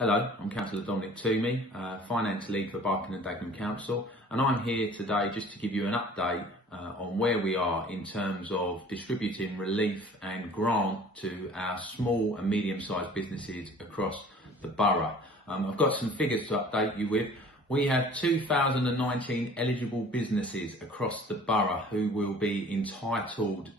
Hello, I'm Councillor Dominic Twomey, uh, Finance Lead for Barking and Dagenham Council, and I'm here today just to give you an update uh, on where we are in terms of distributing relief and grant to our small and medium-sized businesses across the borough. Um, I've got some figures to update you with. We have 2019 eligible businesses across the borough who will be entitled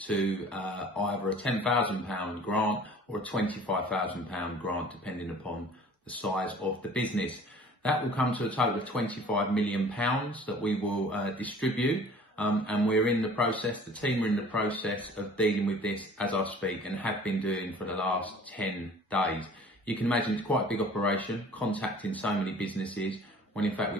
to uh, either a £10,000 grant or a £25,000 grant depending upon the size of the business. That will come to a total of 25 million pounds that we will uh, distribute. Um, and we're in the process, the team are in the process of dealing with this as I speak and have been doing for the last 10 days. You can imagine it's quite a big operation, contacting so many businesses when in fact we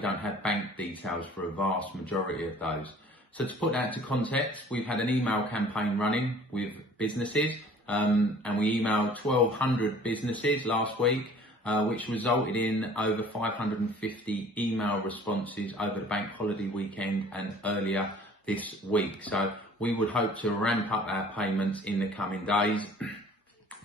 don't have bank details for a vast majority of those. So to put that into context, we've had an email campaign running with businesses um, and we emailed 1200 businesses last week uh, which resulted in over 550 email responses over the bank holiday weekend and earlier this week. So we would hope to ramp up our payments in the coming days.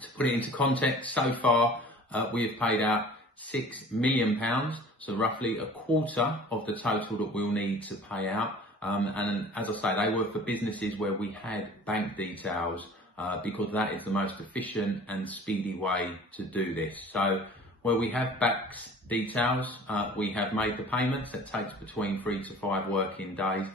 to put it into context, so far uh, we have paid out six million pounds, so roughly a quarter of the total that we'll need to pay out. Um, and as I say, they were for businesses where we had bank details uh, because that is the most efficient and speedy way to do this. So where we have BACS details, uh, we have made the payments. That takes between three to five working days.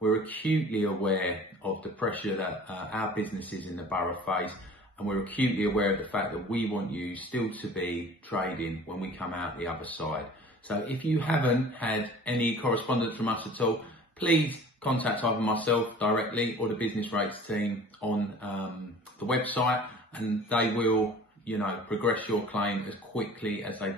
We're acutely aware of the pressure that uh, our businesses in the borough face, and we're acutely aware of the fact that we want you still to be trading when we come out the other side. So if you haven't had any correspondence from us at all, please contact either myself directly or the business rates team on um, the website, and they will you know, progress your claim as quickly as they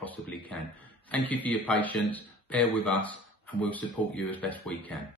possibly can. Thank you for your patience. Bear with us and we'll support you as best we can.